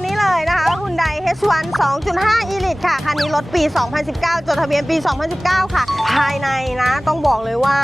นนี้เลยนะคะ Hyundai H1 2.5 Elite ค่ะ คันนี้รถปี 2019 จดทะเบียนปี 2019 ค่ะ ภายในนะต้องบอกเลยว่า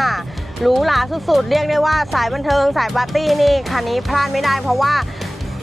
หรูหราสุดๆ เรียกได้ว่าสายบันเทิงสายปาร์ตี้นี่คันนี้พลาดไม่ได้เพราะว่า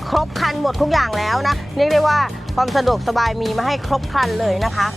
ครบคันหมดทุกอย่างแล้วนะ เรียกได้ว่าความสะดวกสบายมีมาให้ครบคันเลยนะคะ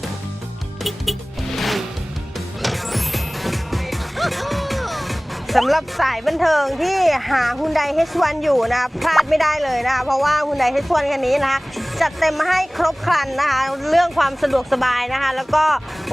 สำหรับสายบันเทิงที่หา Hyundai H1 อยู่นะพลาดไม่ได้เลยนะคะเพราะว่า Hyundai H1 คันนี้นะคะจัดเต็มมาให้ครบครันนะคะเรื่องความสะดวกสบายนะคะแล้วก็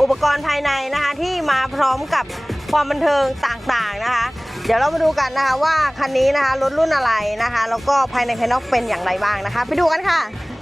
อุปกรณ์ภายในนะคะที่มาพร้อมกับความบันเทิงต่างๆนะคะเดี๋ยวเรามาดูกันนะคะว่าคันนี้นะคะรถรุ่นอะไรนะคะแล้วก็ภายในภายนอกเป็นอย่างไรบ้างนะคะ ไปดูกันค่ะ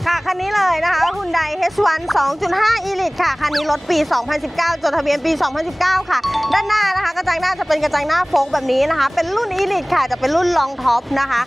ค่ะคันนี้เลยนะคะ Hyundai H1 2.5 Elite ค่ะ คันนี้รถปี 2019 จดทะเบียนปี 2019 ค่ะ ด้านหน้านะคะ กระจังหน้าจะเป็นกระจังหน้าโฟกแบบนี้นะคะ เป็นรุ่น Elite ค่ะ จะเป็นรุ่นลองท็อปนะคะ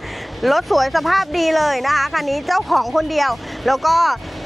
รถสวยสภาพดีเลยนะคะคันนี้เจ้าของคนเดียว แล้วก็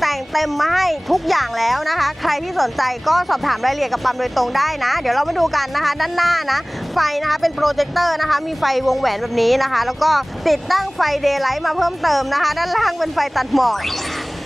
แต่งเต็มมาให้ทุกอย่างแล้วนะคะ ใครที่สนใจก็สอบถามรายละเอียดกับปั๊มโดยตรงได้นะ เดี๋ยวเรามาดูกันนะคะ ด้านหน้านะ ไฟนะคะเป็นโปรเจคเตอร์นะคะ มีไฟวงแหวนแบบนี้นะคะ แล้วก็ติดตั้งไฟเดย์ไลท์มาเพิ่มเติมนะคะ ด้านล่างเป็นไฟตัดหมอก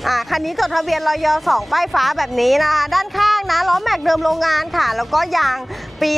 อ่าคันนี้จดทะเบียนรอยอ2ป้ายฟ้าแบบนี้นะคะ ด้านข้าง นะล้อแม็กเดิมโรงงานค่ะ แล้วก็ยางปี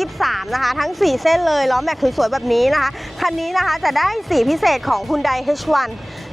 2023 นะคะ ทั้ง 4 เส้นเลยล้อแม็กสวยๆแบบนี้นะคะ คันนี้นะคะจะได้สีพิเศษของ Hyundai H1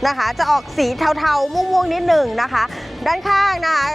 นะคะ จะออกสีเทาๆ ม่วงๆ นิดหนึ่งนะคะ ด้านข้างนะคะ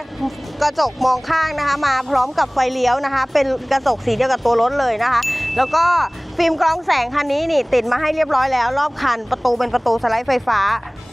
กระจกมองข้างนะคะ มาพร้อมกับไฟเลี้ยวนะคะ เป็นกระจกสีเดียวกับตัวรถเลยนะคะ แล้วก็ฟิล์มกรองแสงคันนี้นี่ติดมาให้เรียบร้อยแล้ว รอบคันประตูเป็นประตูสไลด์ไฟฟ้า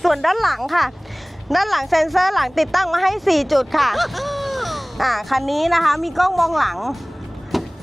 ส่วนด้านหลังค่ะ ด้านหลังเซ็นเซอร์หลังติดตั้งมาให้ 4 จุดค่ะ อ่าคันนี้นะคะมีกล้องมองหลัง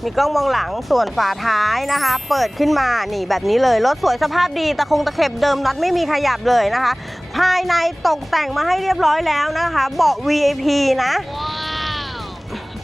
มีกล้องมองหลังส่วนฝาท้ายนะคะ เปิดขึ้นมานี่แบบนี้เลยรถสวยสภาพดีตะคงตะเข็บเดิมน็อตไม่มีขยับเลยนะคะ ภายในตกแต่งมาให้เรียบร้อยแล้วนะคะเบาะ VIP นะ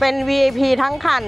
เป็น VIP ทั้งคัน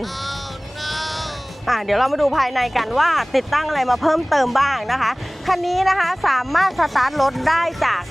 อะเดี๋ยวเรามาดูภายในกันว่าติดตั้งอะไรมาเพิ่มเติมบ้างนะคะ คันนี้นะคะสามารถสตาร์ทรถได้จาก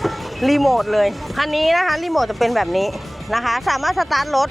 รีโมทเลย คันนี้นะคะรีโมทจะเป็นแบบนี้นะคะ สามารถสตาร์ทรถ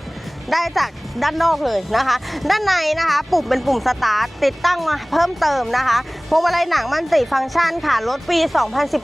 ได้จากด้านนอกเลยนะคะ ด้านในนะคะปุ่มเป็นปุ่มสตาร์ทติดตั้งมาเพิ่มเติมนะคะพวงมาลัยหนังมันติฟังก์ชันค่ะรถปี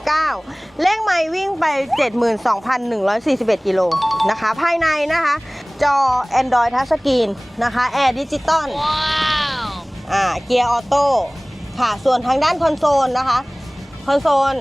2019 เลขไมล์วิ่งไป 72,141 กิโลนะคะ ภายในนะคะ จอ Android Touchscreen นะคะแอร์ดิจิตอลอ่าเกียร์ออโต้ค่ะส่วนทางด้านคอนโซลนะคะ คอนโซล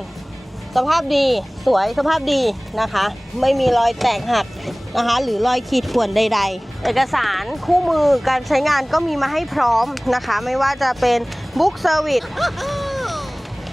สภาพดีสวยสภาพดีนะคะ ไม่มีรอยแตกหักนะคะ หรือรอยขีดข่วนใด ๆ เอกสารคู่มือการใช้งานก็มีมาให้พร้อมนะคะ ไม่ว่าจะเป็นบุ๊กเซอร์วิส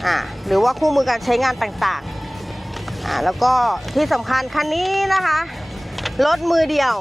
อ่าหรือว่าคู่มือการใช้งานต่างๆอ่าแล้วก็ที่สำคัญคันนี้นะคะรถมือเดียว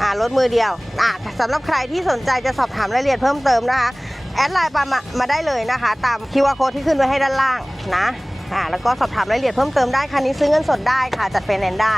อ่ารถมือเดียวอ่าสำหรับใครที่สนใจจะสอบถามรายละเอียดเพิ่มเติมนะคะ แอดไลน์มามามาได้เลยนะคะ ตาม QR code ที่ขึ้นไว้ให้ด้านล่างนะ อ่าแล้วก็สอบถามรายละเอียดเพิ่มเติมได้คันนี้ซื้อเงินสดได้ค่ะ จัดไฟแนนซ์ได้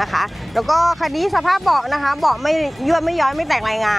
นะคะ แล้วก็คันนี้สภาพเบาะนะคะเบาะไม่ย่นไม่ย้อยไม่แตกลายงา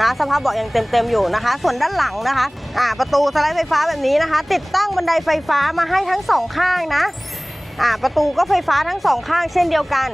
นะสภาพเบาะยังเต็มๆอยู่นะคะ ส่วนด้านหลังนะคะอ่าประตูสไลด์ไฟฟ้าแบบนี้นะคะ ติดตั้งบันไดไฟฟ้ามาให้ทั้งสองข้างนะอ่าประตูก็ไฟฟ้าทั้งสองข้างเช่นเดียวกัน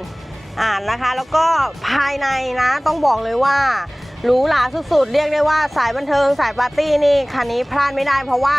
อ่านนะคะแล้วก็ภายในนะต้องบอกเลยว่าหรูหราสุดๆ เรียกได้ว่าสายบันเทิงสายปาร์ตี้นี่คันนี้พลาดไม่ได้เพราะว่า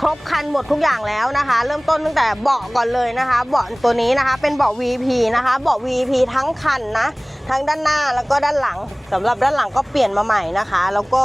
ครบคันหมดทุกอย่างแล้วนะคะ เริ่มต้นตั้งแต่เบาะก่อนเลยนะคะเบาะตัวนี้นะคะ เป็นเบาะ VP นะคะเบาะ VP ทั้งคันนะทั้งด้านหน้าแล้วก็ด้านหลังสำหรับด้านหลังก็เปลี่ยนมาใหม่นะคะ แล้วก็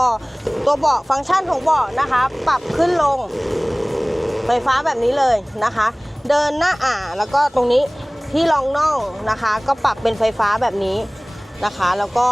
ตัวเบาะฟังก์ชันของเบาะนะคะ ปรับขึ้นลงไฟฟ้าแบบนี้เลยนะคะ เดินหน้าอ่าแล้วก็ตรงนี้ที่รองน่องนะคะ ก็ปรับเป็นไฟฟ้าแบบนี้นะคะ แล้วก็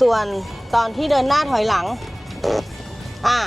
ส่วนตอนที่เดินหน้าถอยหลังอ่า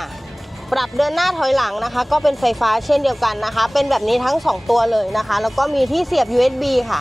ปรับเดินหน้าถอยหลังนะคะ ก็เป็นไฟฟ้าเช่นเดียวกันนะคะ เป็นแบบนี้ทั้งสองตัวเลยนะคะ แล้วก็มีที่เสียบ USB ค่ะ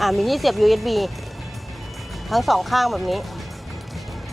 อ่ามีที่เสียบ USB ทั้งสองข้างแบบนี้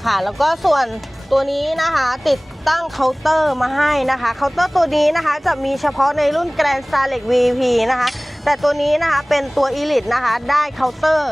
ค่ะ แล้วก็ส่วนตัวนี้นะคะ ติดตั้งเคาน์เตอร์มาให้นะคะเคาน์เตอร์ตัวนี้นะคะ จะมีเฉพาะในรุ่น Grand Starlet VP นะคะ แต่ตัวนี้นะคะเป็นตัว Elite นะคะ ได้เคาน์เตอร์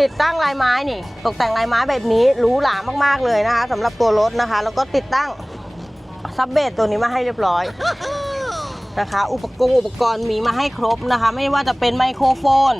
ติดตั้งลายไม้นี่ ตกแต่งลายไม้แบบนี้หรูหรามากๆเลยนะคะสำหรับตัวรถนะคะ แล้วก็ติดตั้ง ซับเบสตัวนี้มาให้เรียบร้อยนะคะ อุปกรณ์อุปกรณ์มีมาให้ครบนะคะ ไม่ว่าจะเป็นไมโครโฟน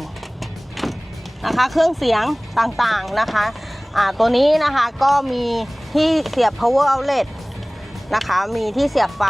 นะคะ เครื่องเสียงต่างๆนะคะอ่าตัวนี้นะคะก็มีที่เสียบ power outlet นะคะ มีที่เสียบไฟ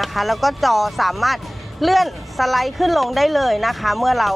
นะคะ แล้วก็จอสามารถเลื่อนสไลด์ขึ้นลงได้เลยนะคะ เมื่อเรา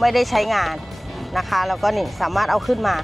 ไม่ได้ใช้งานนะคะ แล้วก็นี่สามารถเอาขึ้นมา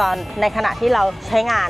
ตอนในขณะที่เราใช้งาน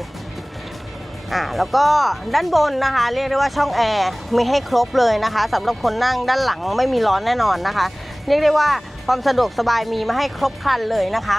อ่าแล้วก็ด้านบนนะคะ เรียกได้ว่าช่องแอร์มีให้ครบเลยนะคะสำหรับคนนั่งด้านหลังไม่มีร้อนแน่นอนนะคะ เรียกได้ว่าความสะดวกสบายมีมาให้ครบครันเลยนะคะ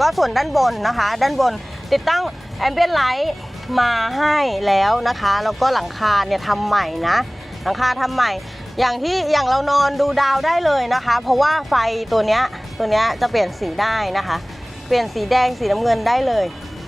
ก็ส่วนด้านบนนะคะ ด้านบนติดตั้งแอมเบียนไลท์มาให้แล้วนะคะแล้วก็หลังคาเนี่ยทำใหม่นะ หลังคาทำใหม่ อย่างที่อย่างเรานอนดูดาวได้เลยนะคะ เพราะว่าไฟตัวเนี้ยตัวเนี้ยจะเปลี่ยนสีได้นะคะ เปลี่ยนสีแดงสีน้ำเงินได้เลย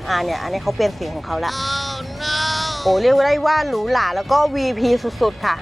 อ่าเนี่ยอันนี้เขาเปลี่ยนสีของเขาแล้ว โอ้เรียกได้ว่าหรูหราแล้วก็ VP สุดๆ ค่ะ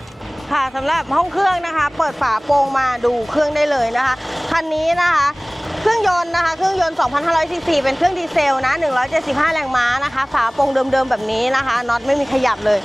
ค่ะสำหรับห้องเครื่องนะคะ เปิดฝาโปรงมาดูเครื่องได้เลยนะคะ คันนี้นะคะเครื่องยนต์นะคะเครื่องยนต์ 2,500ซีซีเป็นเครื่องดีเซลนะ 175 แรงม้านะคะ ฝาโปรงเดิมๆ แบบนี้นะคะน็อตไม่มีขยับเลย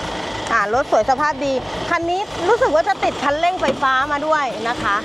อ่ารถสวยสภาพดี คันนี้รู้สึกว่าจะติดคันเร่งไฟฟ้ามาด้วยนะคะ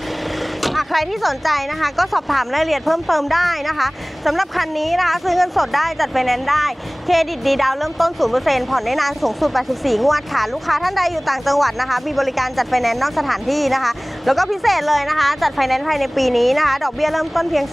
ใครที่สนใจนะคะ ก็สอบถามรายละเอียดเพิ่มเติมได้นะคะสำหรับคันนี้นะคะ ซื้อเงินสดได้จัดไฟแนนซ์ได้เครดิตดีดาวเริ่มต้น 0%ผ่อนได้นานสูงสุด 84 งวดค่ะ ลูกค้าท่านใดอยู่ต่างจังหวัดนะคะ มีบริการจัดไฟแนนซ์นอกสถานที่นะคะ แล้วก็พิเศษเลยนะคะ จัดไฟแนนซ์ภายในปีนี้นะคะ ดอกเบี้ยเริ่มต้นเพียง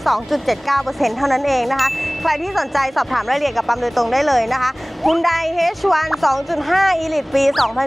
2.79%เท่านั้นเองนะคะ ใครที่สนใจสอบถามรายละเอียดกับปั๊มโดยตรงได้เลยนะคะ Hyundai H1 2.5 Elite ปี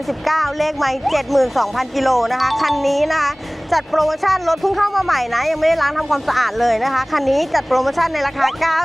2019 เลขไมล์72,000 กิโลนะคะ คันนี้นะคะ จัดโปรโมชั่นรถเพิ่งเข้ามาใหม่นะ ยังไม่ได้ล้างทำความสะอาดเลยนะคะ คันนี้จัดโปรโมชั่นในราคา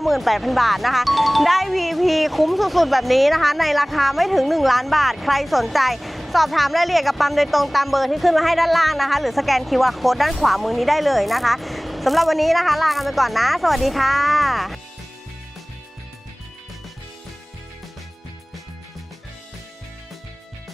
998,000 บาทนะคะ ได้ VP คุ้มสุดๆ แบบนี้นะคะ ในราคาไม่ถึง 1 ล้านบาท ใครสนใจ สอบถามรายละเอียดกับปั๊มโดยตรงตามเบอร์ที่ขึ้นมาให้ด้านล่างนะคะ หรือสแกน QR Code ด้านขวามือนี้ได้เลยนะคะสำหรับวันนี้นะคะ ลากันไปก่อนนะ สวัสดีค่ะ